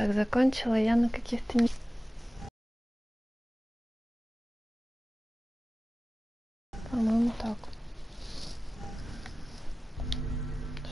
Так, закончила я на каких-то... По-моему, так.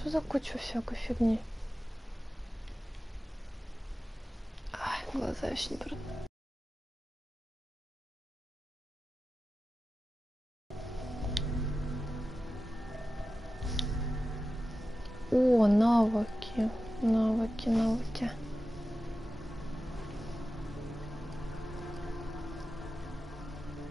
Что за куча всякой фигни? Ай, глаза еще не про...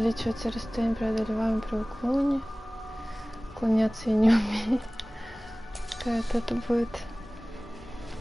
Увеличивается расстояние, преодолеваем при уклоне. Уклоняться я не умею. Какая-то это будет.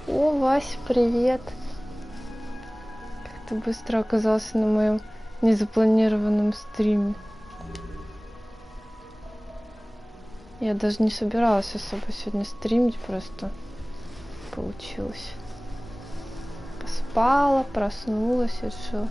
О, Вась, привет. Как ты быстро оказался на моем незапланированном стриме. Я даже не собиралась особо сегодня стримить, просто получилось. Поспала, проснулась и решила,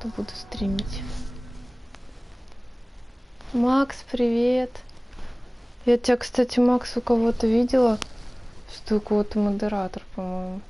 что буду стримить. Макс, привет. Я тебя, кстати, Макс, у кого-то видела, что у кого-то модератор, по-моему.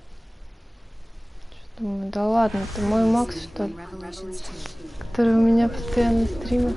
Думаю, да ладно, ты мой Макс, что ли, Revelations 2. который у меня постоянно на стримах.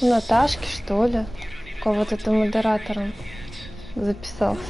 У Наташки, что ли? У кого-то ты модератором записался.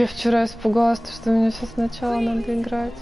Я вчера испугалась, что мне сейчас сначала надо играть.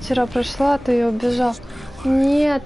Вчера прошла, а ты ее убежал. Нет,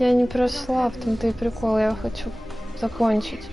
я не прошла, в том-то и прикол, я хочу закончить.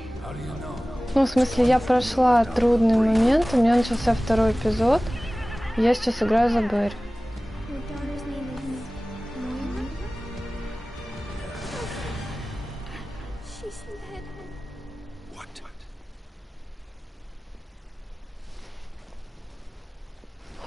Ну, в смысле, я прошла трудный момент, у меня начался второй эпизод. Я сейчас играю за Берри. She's dead.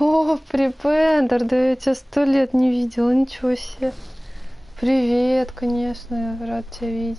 О, Припендер, да я тебя сто лет не видела, ничего себе. Привет, конечно, рад тебя видеть.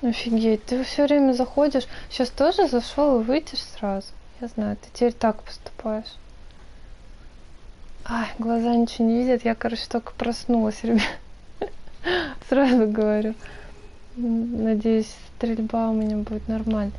Офигеть, ты все время заходишь. Сейчас тоже зашел и выйдешь сразу. Я знаю, ты теперь так поступаешь. Ай, глаза ничего не видят. Я, короче, только проснулась, ребят. Сразу говорю. Надеюсь, стрельба у меня будет нормально.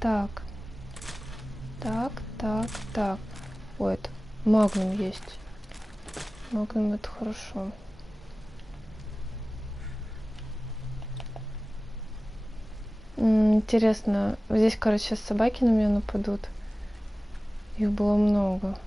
Так. Так, так, так. Ой, это магнум есть. Магнум это хорошо. Интересно, здесь, короче, сейчас собаки на меня нападут. Их было много.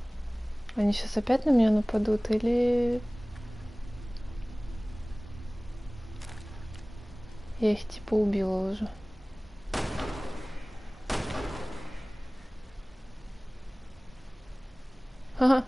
Они сейчас опять на меня нападут или... Я их типа убила уже. Ага.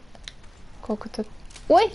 Как это? Ой!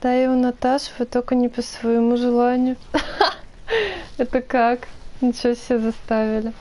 Да, и у Наташи, вы только не по своему желанию. Это как? Ничего себе заставили.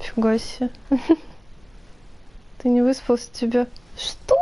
Фига себе. Ты не выспался тебя. Что?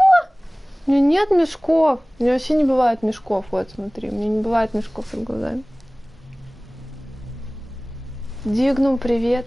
У меня нет мешков. У меня вообще не бывает мешков. Вот, смотри, у меня не бывает мешков под глазами. Дигнум, привет.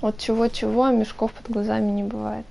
Вот чего-чего, а мешков под глазами не бывает.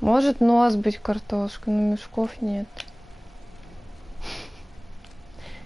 Может нос быть картошкой, но мешков нет.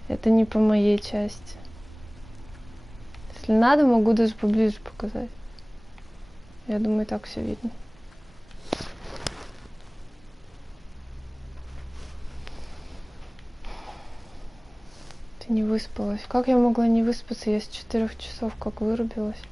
Это не по моей части. Если надо, могу даже поближе показать. Я думаю, так все видно. Ты не выспалась. Как я могла не выспаться? Я с четырех часов как вырубилась.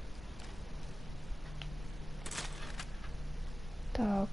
Так.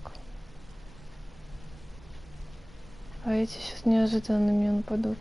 А эти сейчас неожиданно на меня нападут.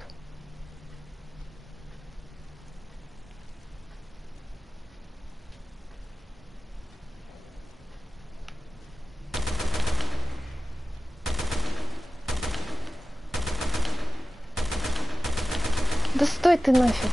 Да стой ты нафиг.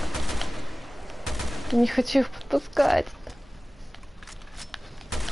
Не хочу их подпускать.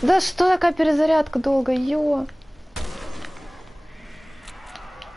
Да что такая перезарядка долго, ё?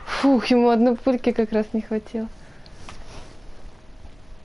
Фух, ему одной пульки как раз не хватило.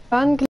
Англия.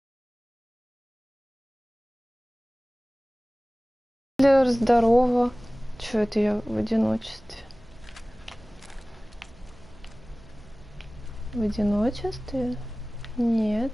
Здорово. Чё это я в одиночестве? В одиночестве? Нет.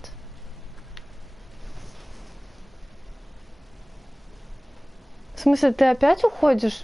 В смысле, ты опять уходишь?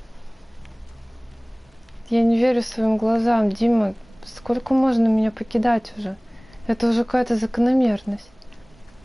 Я не верю своим глазам, Дима. Сколько можно меня покидать уже? Это уже какая-то закономерность.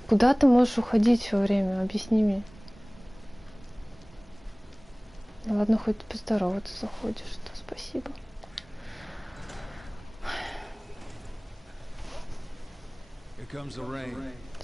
Куда ты можешь уходить все время? Объясни мне. Ладно, хоть поздороваться заходишь, то спасибо.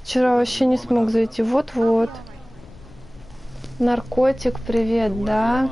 Вчера вообще не смог зайти. Вот-вот. Наркотик, привет, да?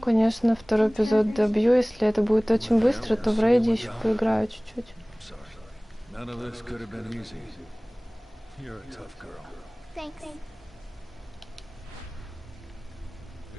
Конечно, второй эпизод добью. Если это будет очень быстро, то в рейде еще поиграю чуть-чуть.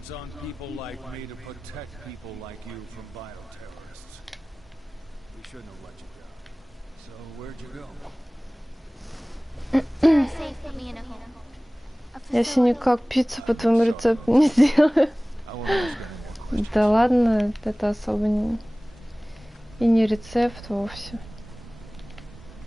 It's on people like me to protect people like you from bioterrorists. We shouldn't have let you go. So, where'd you go? Я себе никак пиццу по твоему рецепту не сделаю. Да ладно, это особо не... И не рецепт вовсе.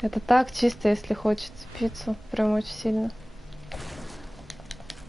Это так чисто, если хочется пиццу. Прям очень сильно.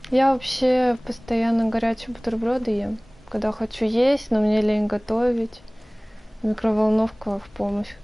Я вообще постоянно горячие бутерброды ем. Когда хочу есть, но мне лень готовить. Микроволновка в помощь.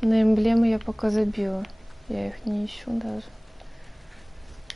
На эмблемы я пока забила. Я их не ищу даже.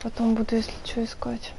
Потом буду, если что, искать.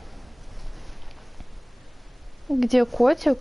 Где котик?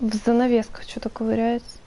В занавесках что-то ковыряется.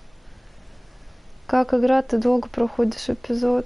Как игра, ты долго проходишь эпизод.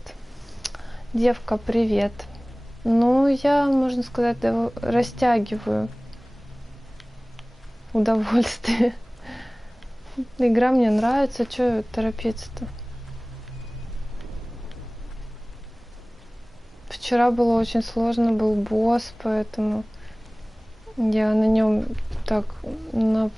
Девка, привет. Ну, я, можно сказать, растягиваю удовольствие. Игра мне нравится, что торопиться-то? Вчера было очень сложно, был босс, поэтому я на нем так на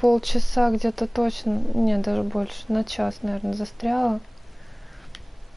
полчаса где-то точно, нет, даже больше, на час, наверное, застряла.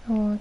Вот.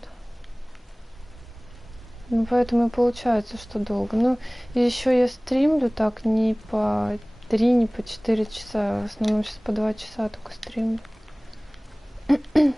Ну, поэтому и получается, что долго. Ну, еще я стримлю так не по три, не по четыре часа. В основном сейчас по два часа только стримлю.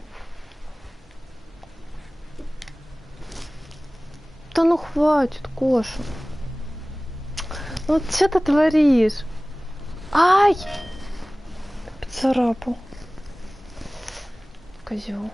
Да ну хватит, Коша. Ну вот что ты творишь? Ай! Поцарапал. Козел.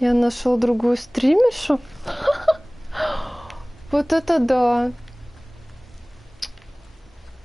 Я нашел другую стримершу. Вот это да.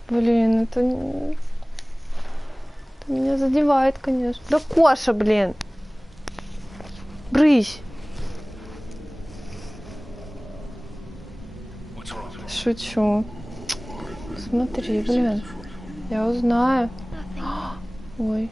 Блин, это... это меня задевает, конечно. Да Коша, блин. Брысь. Шучу. Смотри, блин. Я узнаю. Ой.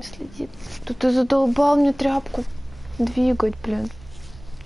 Нами следит. Кто-то задолбал мне тряпку двигать, блин.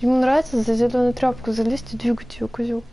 Ему нравится за зеленую тряпку залезть и двигать ее, козел.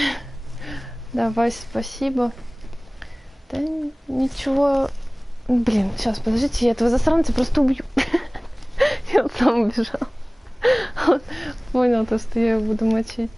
Давай, спасибо. Да ничего. Блин, сейчас, подождите, я этого засранца просто убью. И он сам убежал. Он понял то, что я его буду мочить.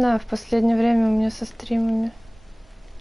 Знаю, в последнее время у меня со стримами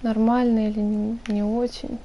нормально или не, не очень.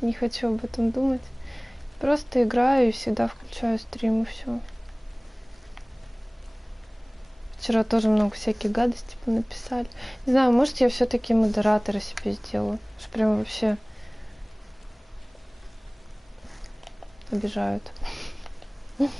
Не хочу об этом думать. Просто играю и всегда включаю стрим и все. Вчера тоже много всяких гадостей написали. Не знаю, может я все-таки модератора себе сделаю. Что прям вообще обижают.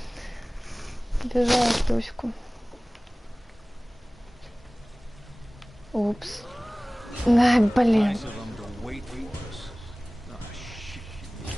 Обижают Люську. Упс. Да, блин.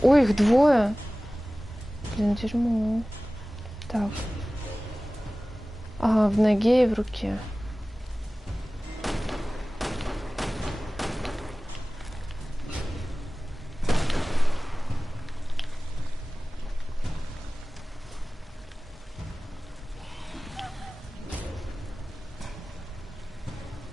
Ой, их двое. Блин, дерьмо. Так. Ага, в ноге и в руке.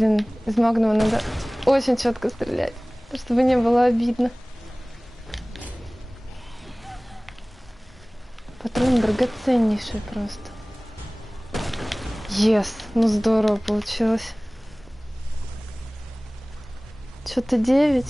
Блин, из магнума надо очень четко стрелять, чтобы не было обидно. Патрон драгоценнейший просто. Yes, ну здорово получилось. Что-то 9.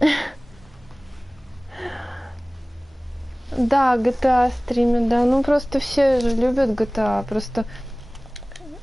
Да, GTA стримит, да. Ну просто все же любят GTA. Просто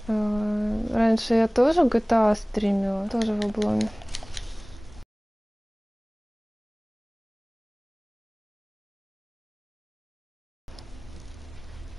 раньше я тоже GTA стримила, тоже в обломе.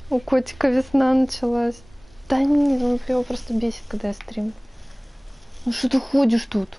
У котика весна началась. Да нет, он его просто бесит, когда я стрим. Ну что ты ходишь тут?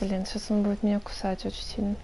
Блин, сейчас он будет меня кусать очень сильно.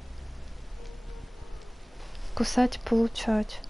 Кусать и получать.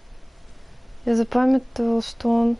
Я запамятовал, что он...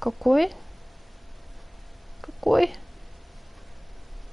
Какой? Какой?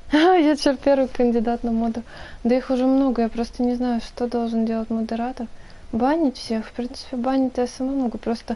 Я теперь первый кандидат на моду. Да их уже много, я просто не знаю, что должен делать модератор. Банить всех. В принципе, банить я сама могу. Просто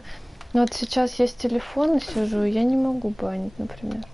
ну, вот сейчас есть телефон и сижу, я не могу банить, например.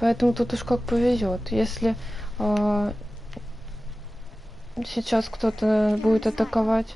Поэтому тут уж как повезет. Если э, сейчас кто-то будет атаковать.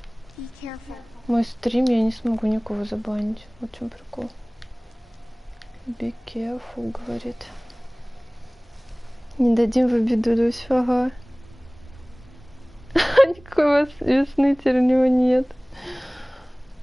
Мой стрим, я не смогу никого забанить. Вот в чем прикол. Be careful, говорит. Не дадим в обиду Люсю, ага. Никакой у вас весны теперь у него нет.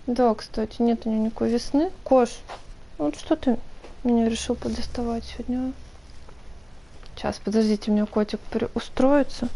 Да, кстати, нет у него никакой весны. Кош, вот что ты меня решил подоставать сегодня? а? Сейчас, подождите, у меня котик устроится.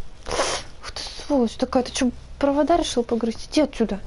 Ух ты, сволочь такая, ты что, провода решил погрызть? Иди отсюда,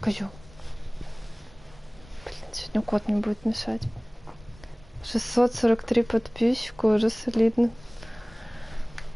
козел. Блин, сегодня кот не будет мешать. 643 подписчика, уже солидно.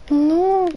Ну,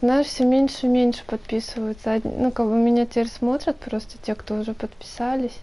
знаешь, все меньше и меньше подписываются. Ну, как бы меня теперь смотрят просто те, кто уже подписались.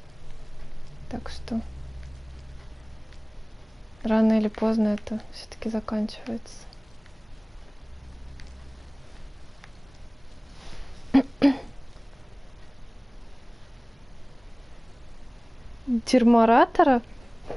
Так что рано или поздно это все-таки заканчивается. Терморатора?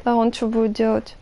А он что будет делать?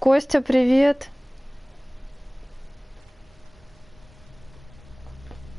Костя, привет.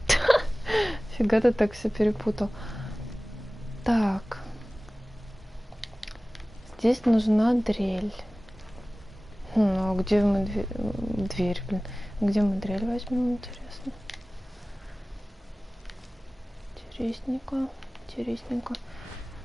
Фига ты так все перепутал. Так. Здесь нужна дрель. Хм, а где мы дверь, дверь, блин? Где мы дрель возьмем, интересно? Интересненько, интересненько.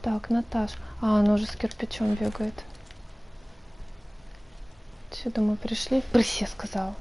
Так, Наташ. А, она уже с кирпичом бегает. Сюда мы пришли. Прысь, я сказала.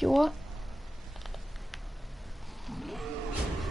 Ё.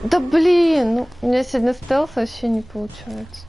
Да блин, ну у меня сегодня стелс вообще не получается.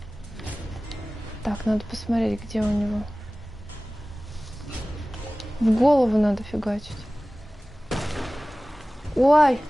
Так, надо посмотреть, где у него. В голову надо фигачить. Ой,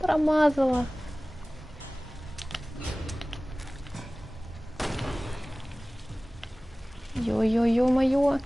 промазала. Ё-ё-ё-моё.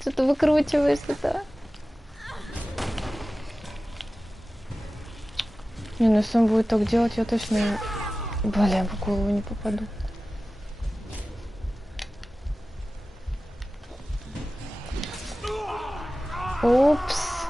Что ты выкручиваешься-то? Не, ну если он будет так делать, я точно, блин, в голову не попаду. Опс.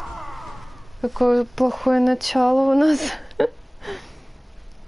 Какое плохое начало у нас.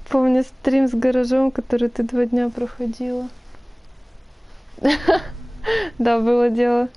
Помню стрим с гаражом, который ты два дня проходила. Да, было дело.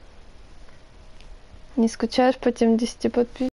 Не скучаешь по тем 10 подписчикам?